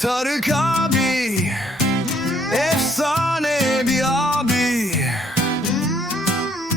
Tarık abi Efsane bir abi.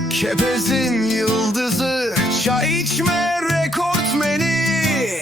Kepez'in yıldızı Çay içme rekortmeni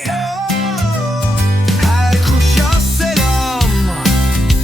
Her kuşa selam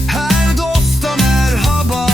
Her dosta merhaba.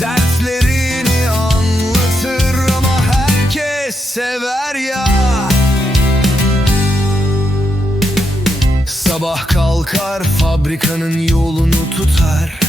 Dertlerini anlatır ama herkes sever Sabah kalkar fabrikanın yolunu tutar.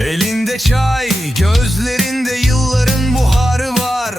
Elinde çay, gözlerinde yılların buharı var.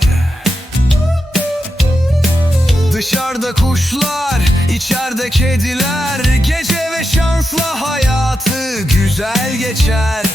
Dışarıda kuşlar, içeride kediler. Gece ve şansla hayatı güzel geçer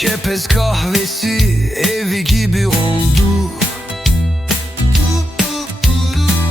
Kepez kahvesi evi gibi oldu.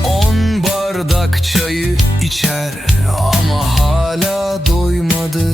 On bardak çayı içer ama hala doymadı.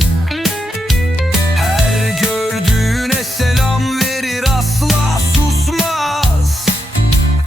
Her gördüğüne selam verir asla susmaz.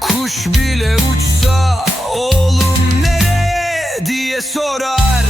Kuş bile uçsa oğlum nereye? diye sorar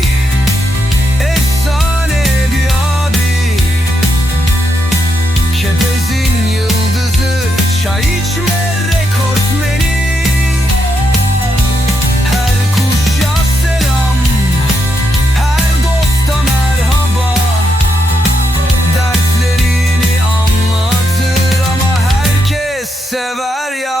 sever ya.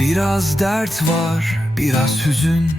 Biraz dert var, biraz hüzün.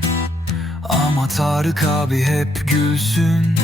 Ama Tarık abi hep gülsün.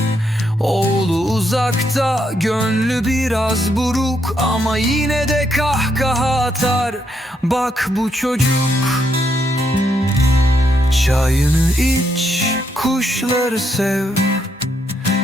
Oğlu uzakta, gönlü biraz buruk. Ama yine de kahkaha atar. Bak bu çocuk. Çayını iç, kuşları sev.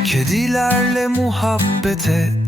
Kedilerle muhabbet et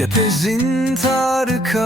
Kepez'in Tarık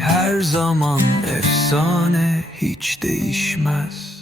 her zaman efsane hiç değişmez